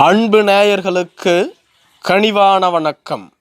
அன்பு நேயர்களுக்கு கனிவான வணக்கம்.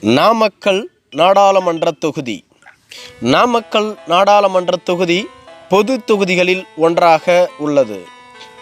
நாமக்கல் நாடாளுமன்ற தொகுதி. நாமக்கல் நாடாளுமன்ற தொகுதி பொது தொகுதிகளில் ஒன்றாக உள்ளது.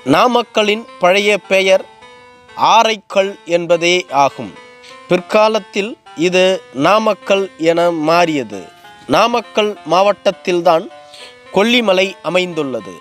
நாமக்கலின் பழைய பெயர் ஆரைக்கல் என்பதே ஆகும். பிற்காலத்தில் இது நாமக்கல் என மாறியது. நாமக்கல் மாவட்டத்தில்தான் கொல்லிமலை அமைந்துள்ளது.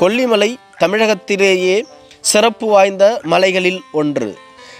கொல்லிமலை தமிழகத்திலேயே சிறப்பு வாய்ந்த மலைகளில் ஒன்று.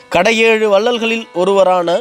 கடையேழு வள்ளல்களில் ஒருவரான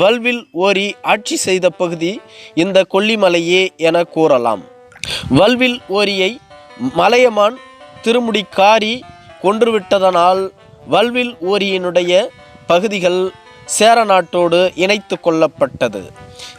வல்வில் ஓரி ஆட்சி செய்த பகுதி இந்த கொல்லிமலையே என கூறலாம். வல்வில் ஓரியை மலையமான் திருமுடிக்காரி கொன்றுவிட்டதனால் வல்வில் ஓரியினுடைய பகுதிகள் சேர நாட்டோடு இணைத்து கொள்ளப்பட்டது.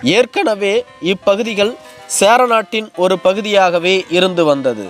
ஏற்கனவே இப்பகுதிகள் சேர நாட்டின் ஒரு பகுதியாகவே இருந்து வந்தது.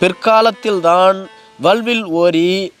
பிற்காலத்தில்தான் வல்வில் ஓரி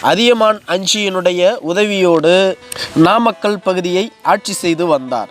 அதியமான் அஞ்சியினுடைய உதவியோடு நாமக்கல் பகுதியை ஆட்சி செய்து வந்தார்.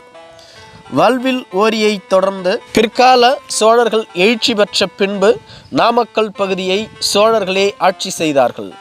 வல்வில் ஓரியை தொடர்ந்து பிற்கால சோழர்கள் எழுச்சி பெற்ற பின்பு நாமக்கல் பகுதியை சோழர்களே ஆட்சி செய்தார்கள்.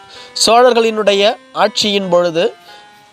சோழர்களினுடைய ஆட்சியின் பொழுது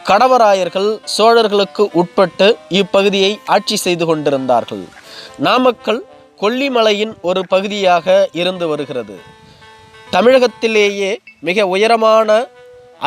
கடவராயர்கள் சோழர்களுக்கு உட்பட்டு இப்பகுதியை ஆட்சி செய்து கொண்டிருந்தார்கள். நாமக்கல் கொல்லிமலையின் ஒரு பகுதியாக இருந்து வருகிறது. தமிழகத்திலேயே மிக உயரமான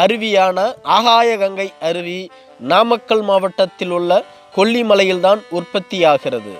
அருவியான ஆகாய கங்கை அருவி நாமக்கல் மாவட்டத்தில் உள்ள கொல்லிமலையில்தான் உற்பத்தியாகிறது.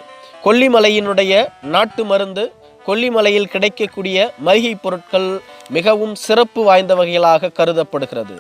கொல்லிமலையினுடைய நாட்டு மருந்து கொல்லிமலையில் கிடைக்கக்கூடிய மளிகை பொருட்கள் மிகவும் சிறப்பு வாய்ந்த வகைகளாக கருதப்படுகிறது.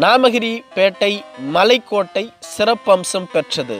நாமகிரி பேட்டை மலைக்கோட்டை சிறப்பம்சம் பெற்றது.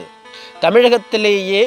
தமிழகத்திலேயே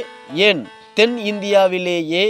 ஏன் தென் இந்தியாவிலேயே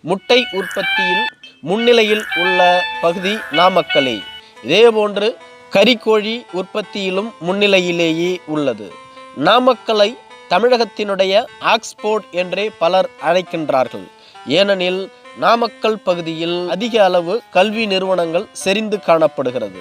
முட்டை உற்பத்தியில் முன்னிலையில் உள்ள பகுதி நாமக்கலே? இதேபோன்று கறிக்கோழி உற்பத்தியிலும் முன்னிலையிலேயே உள்ளது. நாமக்கலை தமிழகத்தினுடைய ஆக்ஸ்போர்ட் என்றே பலர் அழைக்கின்றார்கள். ஏனெனில் நாமக்கல் பகுதியில் அதிக அளவு கல்வி நிறுவனங்கள் செறிந்து காணப்படுகிறது.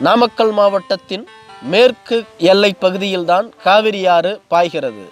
நாமக்கல் மாவட்டத்தின் மேற்கு எல்லை பகுதியில்தான் காவிரி ஆறு பாய்கிறது.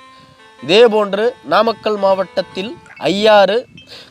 இதேபோன்று நாமக்கல் மாவட்டத்தில் ஐயாறு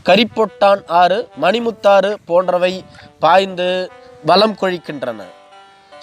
கரிப்பொட்டான் ஆறு மணிமுத்தாறு போன்றவை பாய்ந்து வலம் கொழிக்கின்றன.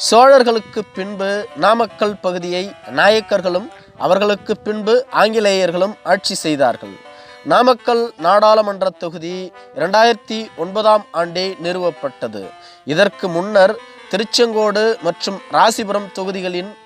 சோழர்களுக்கு பின்பு நாமக்கல் பகுதியை நாயக்கர்களும் அவர்களுக்கு பின்பு ஆங்கிலேயர்களும் ஆட்சி செய்தார்கள். நாமக்கல் நாடாளுமன்ற தொகுதி இரண்டாயிரத்தி ஒன்பதாம் ஆண்டே நிறுவப்பட்டது. இதற்கு முன்னர் திருச்செங்கோடு மற்றும் ராசிபுரம் தொகுதிகளின்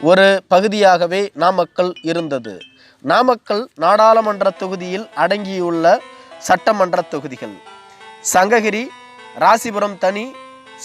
ஒரு பகுதியாகவே நாமக்கல் இருந்தது. நாமக்கல் நாடாளுமன்ற தொகுதியில் அடங்கியுள்ள சட்டமன்ற தொகுதிகள். சங்ககிரி ராசிபுரம் தனி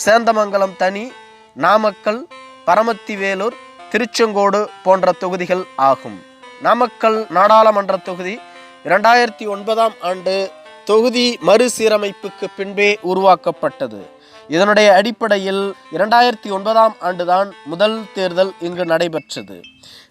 சேந்தமங்கலம் தனி நாமக்கல் பரமத்திவேலூர் திருச்செங்கோடு போன்ற தொகுதிகள் ஆகும். நாமக்கல் நாடாளுமன்ற தொகுதி இரண்டாயிரத்தி ஒன்பதாம் ஆண்டு தொகுதி மறுசீரமைப்புக்கு பின்பே உருவாக்கப்பட்டது. இதனுடைய அடிப்படையில் இரண்டாயிரத்தி ஒன்பதாம் ஆண்டுதான் முதல் தேர்தல் இங்கு நடைபெற்றது.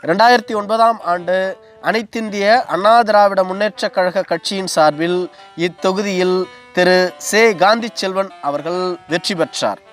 இரண்டாயிரத்தி ஒன்பதாம் ஆண்டு அனைத்திந்திய அண்ணா திராவிட முன்னேற்ற கழக கட்சியின் சார்பில் இத்தொகுதியில் திரு. சே. காந்தி செல்வன் அவர்கள் வெற்றி பெற்றார்.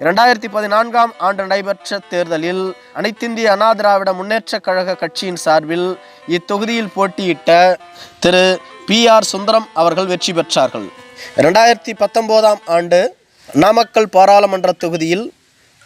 இரண்டாயிரத்தி பதினான்காம் ஆண்டு நடைபெற்ற தேர்தலில் அனைத்திந்திய அண்ணா திராவிட முன்னேற்றக் கழக கட்சியின் சார்பில் இத்தொகுதியில் போட்டியிட்ட திரு பி ஆர் சுந்தரம் அவர்கள் வெற்றி பெற்றார்கள். இரண்டாயிரத்தி பத்தொம்போதாம் ஆண்டு நாமக்கல் பாராளுமன்ற தொகுதியில்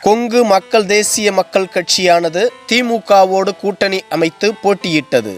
கொங்கு மக்கள் தேசிய மக்கள் கட்சியானது திமுகவோடு கூட்டணி அமைத்து போட்டியிட்டது.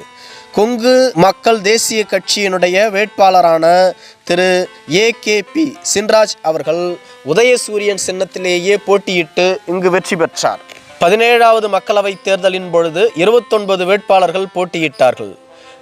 கொங்கு மக்கள் தேசிய கட்சியினுடைய வேட்பாளரான Thiru A K P Chinraj அவர்கள் உதயசூரியன் சின்னத்திலேயே போட்டியிட்டு இங்கு வெற்றி பெற்றார். பதினேழாவது மக்களவைத் தேர்தலின் பொழுது இருபத்தொன்பது வேட்பாளர்கள் போட்டியிட்டார்கள்.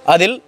அதில்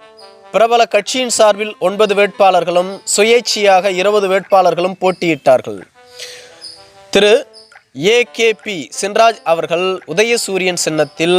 பிரபல கட்சியின் சார்பில் ஒன்பது வேட்பாளர்களும் சுயேட்சையாக இருபது வேட்பாளர்களும் போட்டியிட்டார்கள். திரு ஏகேபி சின்ராஜ் அவர்கள் உதயசூரியன் சின்னத்தில்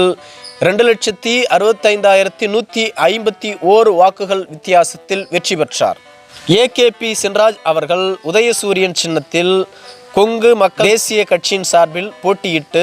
ரெண்டு லட்சத்தி அறுபத்தைந்தாயிரத்தி நூற்றி ஐம்பத்தி ஓரு வாக்குகள் வித்தியாசத்தில் வெற்றி பெற்றார். ஏகேபி சின்ராஜ் அவர்கள் உதயசூரியன் சின்னத்தில் கொங்கு மக்கள் தேசிய கட்சியின் சார்பில் போட்டியிட்டு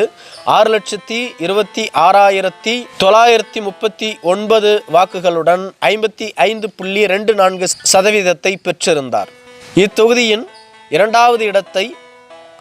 ஆறு லட்சத்தி இருபத்தி ஆறாயிரத்தி தொள்ளாயிரத்தி முப்பத்தி ஒன்பது வாக்குகளுடன் ஐம்பத்தி ஐந்து புள்ளி ரெண்டு நான்கு சதவீதத்தை பெற்றிருந்தார். இத்தொகுதியின் இரண்டாவது இடத்தை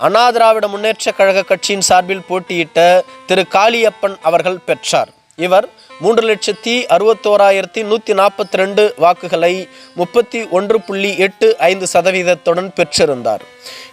அண்ணா திராவிட முன்னேற்றக் கழக கட்சியின் சார்பில் போட்டியிட்ட திரு காளியப்பன் அவர்கள் பெற்றார். இவர் மூன்று லட்சத்தி அறுபத்தோராயிரத்தி நூற்றி நாற்பத்தி ரெண்டு வாக்குகளை முப்பத்தி ஒன்று புள்ளி எட்டு ஐந்து சதவீதத்துடன் பெற்றிருந்தார்.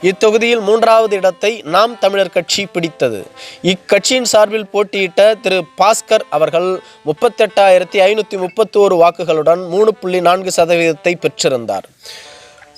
இத்தொகுதியில் மூன்றாவது இடத்தை நாம் தமிழர் கட்சி பிடித்தது. இக்கட்சியின் சார்பில் போட்டியிட்ட திரு பாஸ்கர் அவர்கள் முப்பத்தெட்டாயிரத்தி ஐநூற்றி முப்பத்தோரு வாக்குகளுடன் மூணு புள்ளி நான்கு சதவீதத்தை பெற்றிருந்தார்.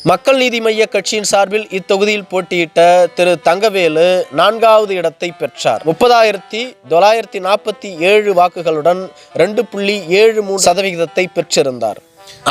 மக்கள் நீதி மைய கட்சியின் சார்பில் இத்தொகுதியில் போட்டியிட்ட திரு தங்கவேலு நான்காவது இடத்தை பெற்றார். முப்பதாயிரத்தி தொள்ளாயிரத்தி நாற்பத்தி ஏழு வாக்குகளுடன் ரெண்டு புள்ளி ஏழு மூணு சதவிகிதத்தை பெற்றிருந்தார்.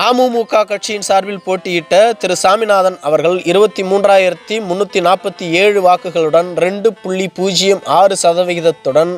அமமுக கட்சியின் சார்பில் போட்டியிட்ட திரு சாமிநாதன் அவர்கள் இருபத்தி மூன்றாயிரத்தி முன்னூற்றி நாற்பத்தி ஏழு வாக்குகளுடன் ரெண்டு புள்ளி பூஜ்ஜியம் ஆறு சதவிகிதத்துடன்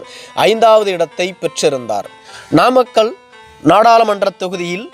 ஐந்தாவது இடத்தை பெற்றிருந்தார். நாமக்கல் நாடாளுமன்ற தொகுதியில்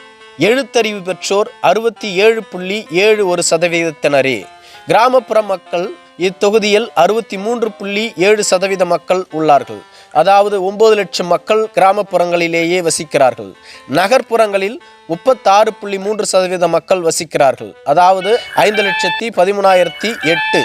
எழுத்தறிவு பெற்றோர் அறுபத்தி ஏழு புள்ளி ஏழு ஒரு சதவீதத்தினரே. கிராமப்புற மக்கள் இத்தொகுதியில் அறுபத்தி மூன்று புள்ளி ஏழு சதவீத மக்கள் உள்ளார்கள். அதாவது ஒன்பது லட்சம் மக்கள் கிராமப்புறங்களிலேயே வசிக்கிறார்கள். நகர்ப்புறங்களில் முப்பத்தாறு புள்ளி மூன்று சதவீத மக்கள் வசிக்கிறார்கள். அதாவது ஐந்து லட்சத்தி பதிமூணாயிரத்தி எட்டு.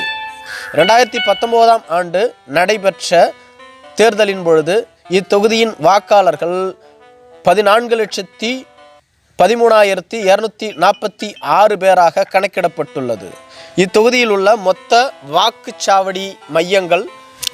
ரெண்டாயிரத்தி பத்தொம்போதாம் ஆண்டு நடைபெற்ற தேர்தலின் பொழுது இத்தொகுதியின் வாக்காளர்கள் பதினான்கு லட்சத்தி பதிமூணாயிரத்தி இரநூத்தி நாற்பத்தி ஆறு பேராக கணக்கிடப்பட்டுள்ளது. இத்தொகுதியில் உள்ள மொத்த வாக்குச்சாவடி மையங்கள்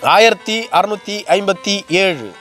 ஆயிரத்தி அறுநூற்றி ஐம்பத்தி ஏழு.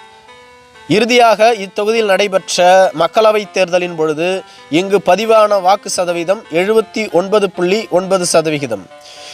இறுதியாக இத்தொகுதியில் நடைபெற்ற மக்களவைத் தேர்தலின் பொழுது இங்கு பதிவான வாக்கு சதவீதம் எழுபத்தி ஒன்பது புள்ளி ஒன்பது சதவிகிதம்.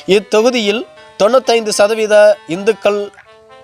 இத்தொகுதியில் தொண்ணூத்தைந்து சதவீத இந்துக்கள்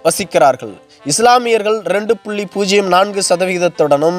வசிக்கிறார்கள். இஸ்லாமியர்கள் ரெண்டு புள்ளி பூஜ்ஜியம் நான்கு சதவிகிதத்துடனும்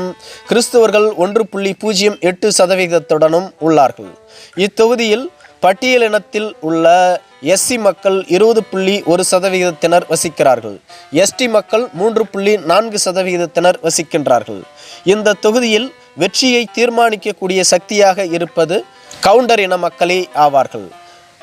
கிறிஸ்துவர்கள் ஒன்று புள்ளி பூஜ்ஜியம் எட்டு சதவிகிதத்துடனும் உள்ளார்கள். இத்தொகுதியில் பட்டியலினத்தில் உள்ள எஸ்சி மக்கள் இருபது புள்ளி ஒரு சதவிகிதத்தினர் வசிக்கிறார்கள். எஸ்டி மக்கள் மூன்று புள்ளி நான்கு சதவிகிதத்தினர் வசிக்கின்றார்கள். இந்த தொகுதியில் வெற்றியை தீர்மானிக்கக்கூடிய சக்தியாக இருப்பது கவுண்டர் இன மக்களே ஆவார்கள்.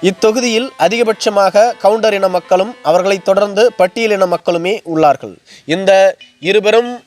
இத்தொகுதியில் அதிகபட்சமாக கவுண்டர் இன மக்களும் அவர்களைத் தொடர்ந்து பட்டியலின மக்களுமே உள்ளார்கள். இந்த இருபெரும்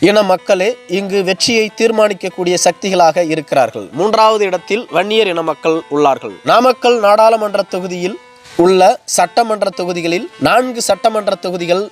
இன மக்களே இங்கு வெற்றியை தீர்மானிக்கக்கூடிய சக்திகளாக இருக்கிறார்கள். மூன்றாவது இடத்தில் வன்னியர் இன மக்கள் உள்ளார்கள். நாமக்கல் நாடாளுமன்ற தொகுதியில் உள்ள சட்டமன்ற தொகுதிகளில் நான்கு சட்டமன்ற தொகுதிகள்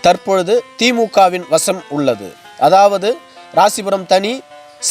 தற்பொழுது திமுகவின் வசம் உள்ளது. அதாவது ராசிபுரம் தனி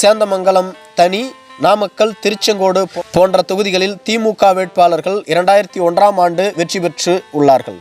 சேந்தமங்கலம் தனி நாமக்கல் திருச்செங்கோடு போ- போன்ற தொகுதிகளில் திமுக வேட்பாளர்கள் இரண்டாயிரத்தி ஒன்றாம் ஆண்டு வெற்றி பெற்று உள்ளார்கள்.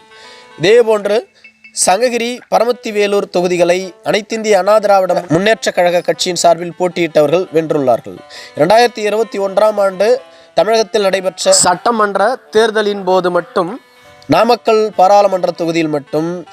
இதேபோன்று சங்ககிரி பரமத்திவேலூர் தொகுதிகளை அனைத்திந்திய அண்ணா திராவிட முன்னேற்றக் கழக கட்சியின் சார்பில் போட்டியிட்டவர்கள் வென்றுள்ளார்கள். இரண்டாயிரத்தி இருபத்தி ஒன்றாம் ஆண்டு தமிழகத்தில் நடைபெற்ற சட்டமன்ற தேர்தலின் போது மட்டும் நாமக்கல் பாராளுமன்ற தொகுதியில் மட்டும்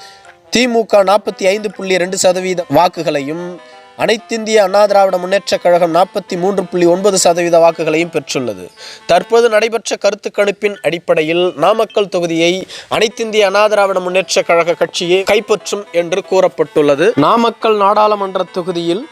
திமுக நாற்பத்தி ஐந்து புள்ளி ரெண்டு சதவீத வாக்குகளையும் அனைத்திந்திய அண்ணா திராவிட முன்னேற்றக் கழகம் நாற்பத்தி மூன்று புள்ளி ஒன்பது சதவீத வாக்குகளையும் பெற்றுள்ளது. தற்போது நடைபெற்ற கருத்து கணிப்பின் அடிப்படையில் நாமக்கல் தொகுதியை அனைத்திந்திய அண்ணா திராவிட முன்னேற்றக் கழக கட்சியை கைப்பற்றும் என்று கூறப்பட்டுள்ளது. நாமக்கல் நாடாளுமன்ற தொகுதியில்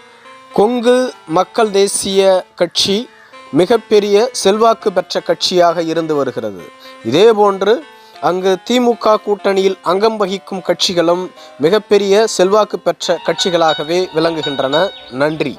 கொங்கு மக்கள் தேசிய கட்சி மிகப்பெரிய செல்வாக்கு பெற்ற கட்சியாக இருந்து வருகிறது. இதேபோன்று அங்கு திமுக கூட்டணியில் அங்கம் வகிக்கும் கட்சிகளும் மிகப்பெரிய செல்வாக்கு பெற்ற கட்சிகளாகவே விளங்குகின்றன. நன்றி.